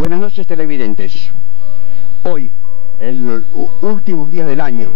Buenas noches televidentes. Hoy, el último día del año,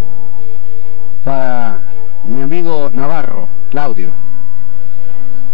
para mi amigo Navarro, Claudio,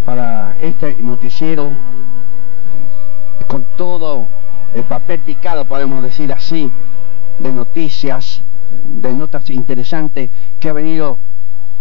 para este noticiero con todo el papel picado, podemos decir así, de noticias, de notas interesantes que ha venido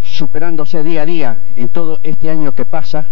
superándose día a día en todo este año que pasa,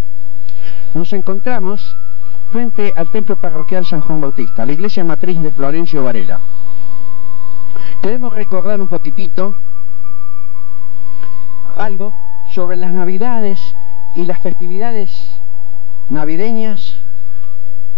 nos encontramos frente al templo parroquial San Juan Bautista, la iglesia matriz de Florencio Varela. Queremos recordar un poquitito algo sobre las navidades y las festividades navideñas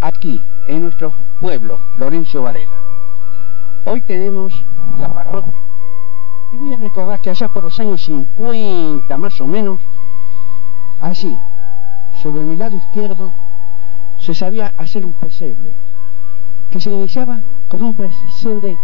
aquí, en nuestro pueblo, Florencio Varela. Hoy tenemos la parroquia y voy a recordar que allá por los años 50 más o menos, allí, sobre mi lado izquierdo, se sabía hacer un pesebre, que se iniciaba con un pesebre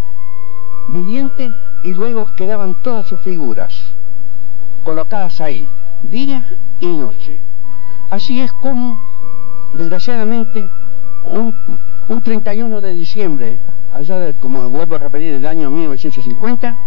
viviente y luego quedaban todas sus figuras colocadas ahí, día y noche. Así es como, desgraciadamente, un, 31 de diciembre, allá de, como vuelvo a repetir, del año 1950,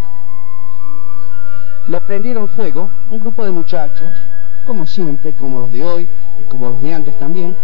lo prendieron fuego un grupo de muchachos, como siempre, como los de hoy y como los de antes también,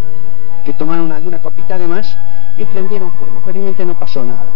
que tomaron alguna copita de más y prendieron fuego. Felizmente no pasó nada.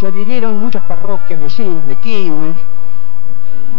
Se adhirieron muchas parroquias vecinas de Quilmes,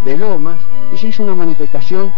de Lomas, y se hizo una manifestación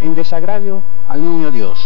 en desagravio al niño Dios,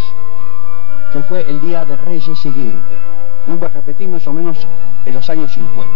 que fue el día de Reyes siguiente. Voy a repetir más o menos en los años 50.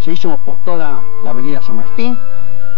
Se hizo por toda la avenida San Martín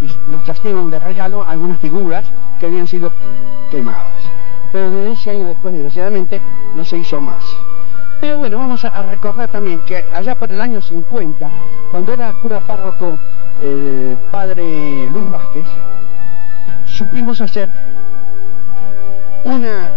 y nos trajeron de regalo algunas figuras que habían sido quemadas pero desde ese año después, desgraciadamente, no se hizo más. Pero bueno, vamos a, recordar también que allá por el año 50, cuando era cura párroco el padre Luis Vázquez, supimos hacer una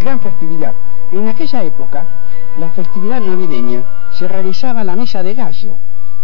gran festividad. En aquella época, la festividad navideña se realizaba la misa de gallo,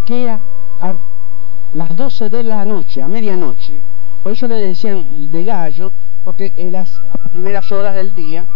que era a las 12 de la noche, a medianoche. Por eso le decían de gallo, porque en las primeras horas del día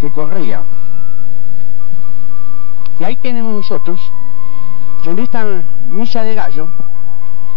que corría. Y ahí tenemos nosotros que en esta misa de gallo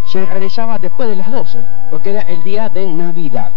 se realizaba después de las 12, porque era el día de Navidad.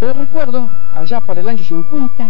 Pero recuerdo, allá por el año 50,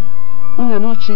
una noche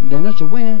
de Nochebuena,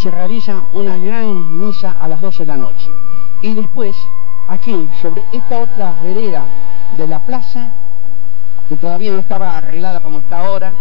se realiza una gran misa a las 12 de la noche. Y después aquí, sobre esta otra vereda de la plaza, que todavía no estaba arreglada como está ahora,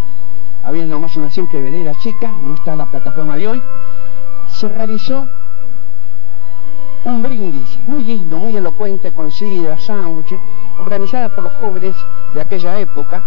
había nomás una simple vereda chica, no está la plataforma de hoy, se realizó un brindis muy lindo, muy elocuente, con sidra, sándwiches, organizada por los jóvenes de aquella época,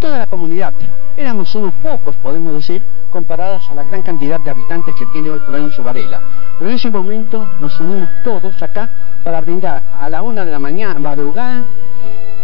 toda la comunidad. Éramos unos pocos, podemos decir, comparadas a la gran cantidad de habitantes que tiene hoy Florencio Varela. Pero en ese momento nos unimos todos acá para brindar a la una de la mañana, madrugada,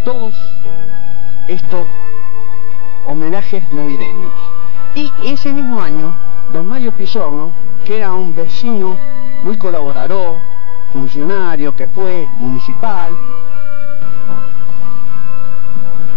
todos estos homenajes navideños. Y ese mismo año, don Mario Pizorno, que era un vecino muy colaborador, funcionario que fue municipal,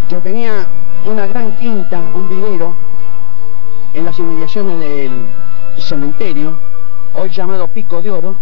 que tenía una gran quinta, un vivero, en las inmediaciones del cementerio, hoy llamado Pico de Oro,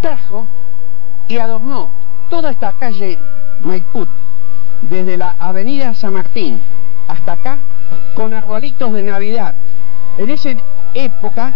trajo y adornó toda esta calle Maiput, desde la avenida San Martín hasta acá, con arbolitos de Navidad. En esa época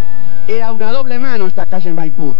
era una doble mano esta calle Maiput.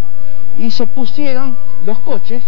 Y se pusieron los coches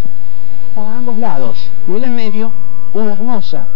a ambos lados. Y en el medio una hermosa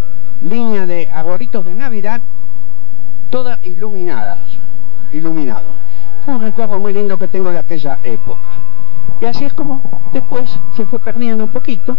línea de arbolitos de Navidad, todas iluminadas, iluminado. Un recuerdo muy lindo que tengo de aquella época. Y así es como después se fue perdiendo un poquito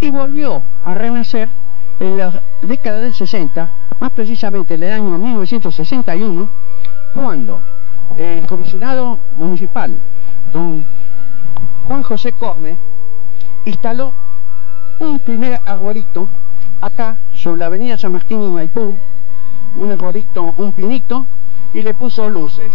y volvió a renacer en la década del 60, más precisamente en el año 1961, cuando el comisionado municipal, don Juan José Corne, instaló un primer arbolito acá sobre la avenida San Martín y Maipú, un arbolito, un pinito, y le puso luces.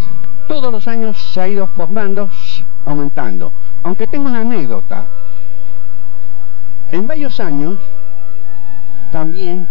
Todos los años se ha ido formando, aumentando. Aunque tengo una anécdota. En varios años, también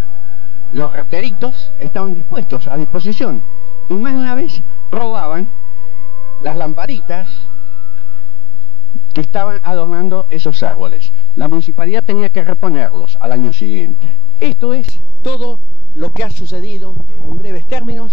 los rateritos estaban dispuestos a disposición y más de una vez robaban las lamparitas que estaban adornando esos árboles. La municipalidad tenía que reponerlos al año siguiente. Esto es todo lo que ha sucedido en breves términos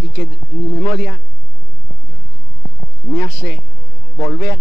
y que mi memoria me hace volver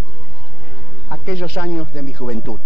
a aquellos años de mi juventud.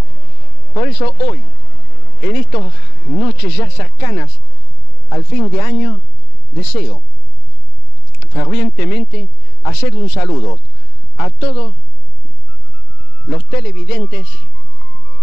Por eso hoy, en estas noches ya cercanas al fin de año, deseo fervientemente hacer un saludo a todos los televidentes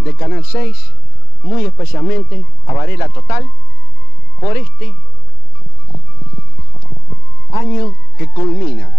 de Canal 6, muy especialmente a Varela Total, por este año que culmina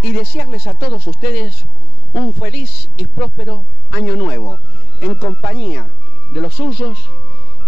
y desearles a todos ustedes un feliz y próspero año nuevo en compañía de los suyos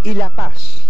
y la paz,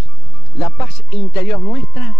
la paz interior nuestra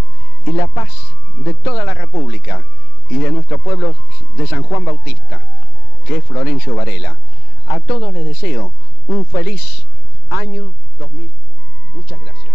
y la paz de toda la República y de nuestro pueblo de San Juan Bautista, que es Florencio Varela. A todos les deseo un feliz año 2000. Muchas gracias.